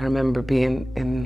I remember being in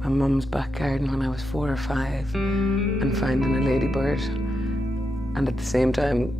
my mum's back garden when I was four or five and finding a ladybird, and at the same time,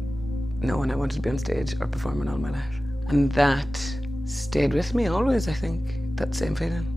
knowing I wanted to be on stage or performing all my life. And that stayed with me always, I think, that same feeling.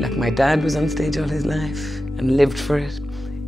Like my dad was on stage all his life and lived for it.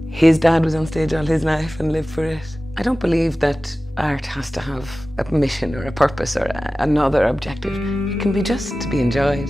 His dad was on stage all his life and lived for it. I don't believe that art has to have a mission or a purpose or a, another objective. It can be just to be enjoyed.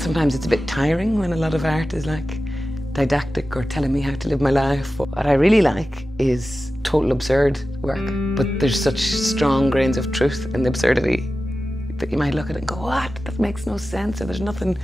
Sometimes it's a bit tiring when a lot of art is like didactic or telling me how to live my life. What I really like is total absurd work, but there's such strong grains of truth in the absurdity that you might look at it and go, what? That makes no sense, or there's nothing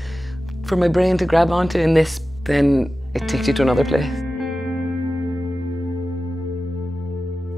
for my brain to grab onto in this, then it takes you to another place.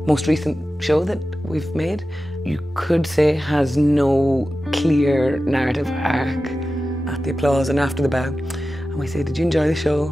Most recent show that we've made, you could say has no clear narrative arc at the applause and after the bow. And we say, Did you enjoy the show?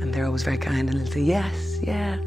And they're always very kind and they'll say, Yes, yeah.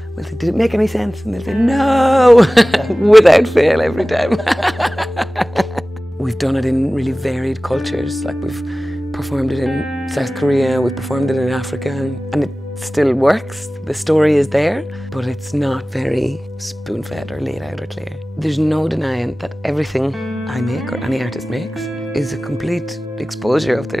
We'll say, Did it make any sense? And they'll say, No, without fail every time. we've done it in really varied cultures. Like we've performed it in South Korea, we've performed it in Africa, and, and it still works. The story is there, but it's not very spoon fed or laid out or clear. There's no denying that everything I make or any artist makes is a complete exposure of their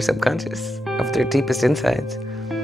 subconscious, of their deepest insides.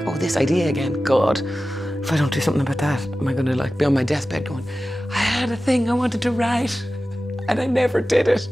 Oh, this idea again, God. If I don't do something about that, am I gonna like be on my deathbed going, I had a thing I wanted to write and I never did it.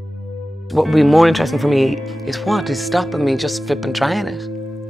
What would be more interesting for me is what is stopping me just flipping trying it.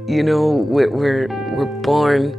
You know, we're, we're, we're born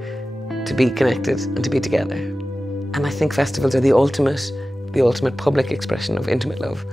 to be connected and to be together. And I think festivals are the ultimate, the ultimate public expression of intimate love.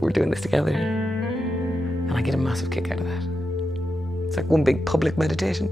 We're doing this together. And I get a massive kick out of that. It's like one big public meditation.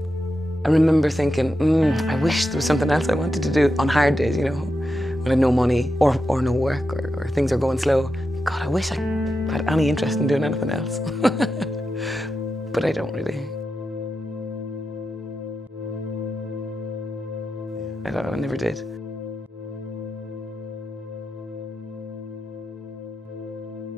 I remember thinking, mm, I wish there was something else I wanted to do on hard days, you know, when I had no money or, or no work or, or things are going slow. God, I wish I had any interest in doing anything else. but I don't really. I never did.